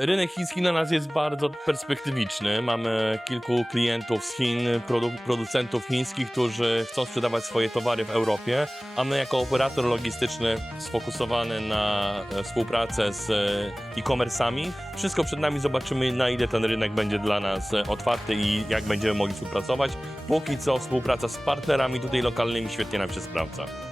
Rynek chiński dla nas jest bardzo perspektywiczny. Mamy kilku klientów z Chin, produ producentów chińskich, którzy chcą sprzedawać swoje towary w Europie, a my jako operator logistyczny sfokusowany na e, współpracę z e, e-commerce'ami, wszystko przed nami zobaczymy na ile ten rynek będzie dla nas e, otwarty i jak będziemy mogli współpracować. Póki co współpraca z partnerami tutaj lokalnymi świetnie nam się sprawdza.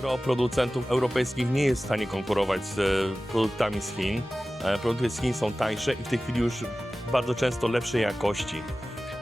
Gro producentów europejskich nie jest w stanie konkurować z e, produktami z Chin. E, Produkty z Chin są tańsze i w tej chwili już bardzo często lepszej jakości.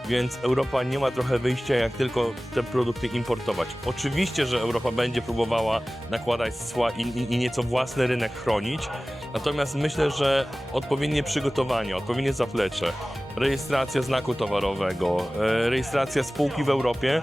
Więc Europa nie ma trochę wyjścia, jak tylko te produkty importować. Oczywiście, że Europa będzie próbowała nakładać cła i, i, i nieco własny rynek chronić, natomiast myślę, że odpowiednie przygotowanie, odpowiednie zaplecze, rejestracja znaku towarowego, e, rejestracja spółki w Europie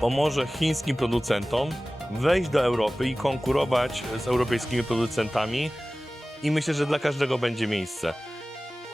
pomoże chińskim producentom wejść do Europy i konkurować z europejskimi producentami i myślę, że dla każdego będzie miejsce.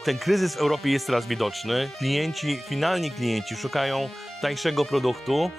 Ten kryzys w Europie jest teraz widoczny. Klienci, finalni klienci szukają tańszego produktu,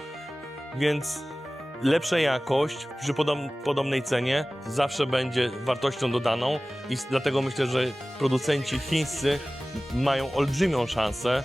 więc lepsza jakość przy podob- podobnej cenie zawsze będzie wartością dodaną i dlatego myślę, że producenci chińscy mają olbrzymią szansę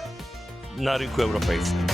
na rynku europejskim.